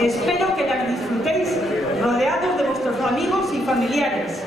Espero que las disfrutéis rodeados de vuestros amigos y familiares.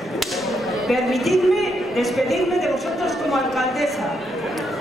Permitidme despedirme de vosotros como alcaldesa.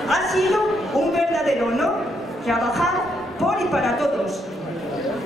Ha sido un verdadero honor trabajar por y para todos.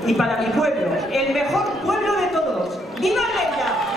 Y para mi pueblo, el mejor pueblo de todos. ¡Viva Lleida!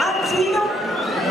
Han sido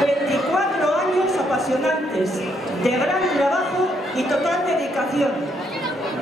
24 años apasionantes, de gran trabajo y total dedicación.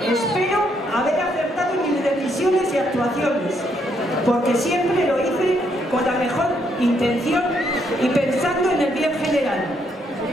Espero haber acertado mis decisiones y actuaciones, porque siempre lo hice con la mejor intención y pensando en el bien general.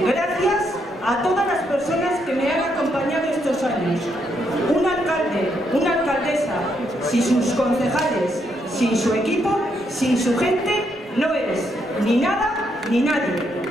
Gracias a todas las personas que me han acompañado estos años. Un alcalde, una alcaldesa, sin sus concejales, sin su equipo, sin su gente, no es ni nada ni nadie.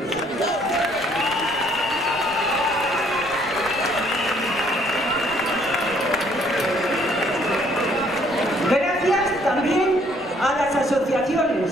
Gracias también a las asociaciones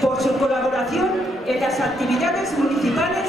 por su colaboración en las actividades municipales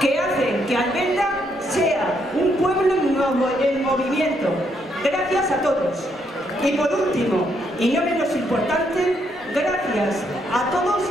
que hacen que Albenda sea un pueblo en movimiento. Gracias a todos. Y por último, y no menos importante, gracias a todos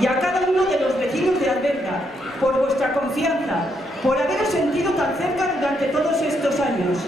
y a cada uno de los vecinos de Albenda por vuestra confianza, por haberos sentido tan cerca durante todos estos años.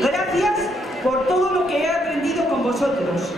Gracias por todo lo que he aprendido con vosotros.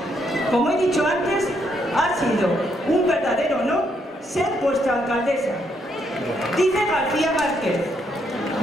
Como he dicho antes, ha sido un verdadero honor ser vuestra alcaldesa. Dice García Márquez,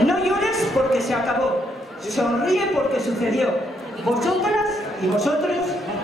no llores porque se acabó, sonríe porque sucedió. Vosotras y vosotros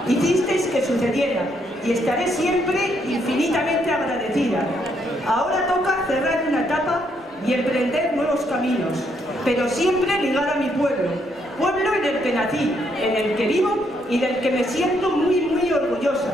hicisteis que sucediera y estaré siempre infinitamente agradecida. Ahora toca cerrar una etapa y emprender nuevos caminos, pero siempre ligada a mi pueblo, pueblo en el que nací, en el que vivo y del que me siento muy, muy orgullosa,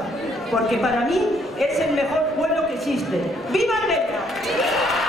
porque para mí es el mejor pueblo que existe. ¡Viva! ¡Viva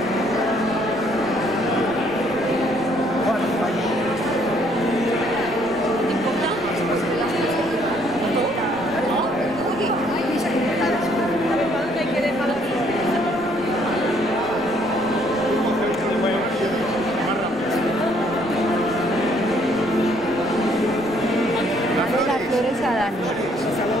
flores a Dani.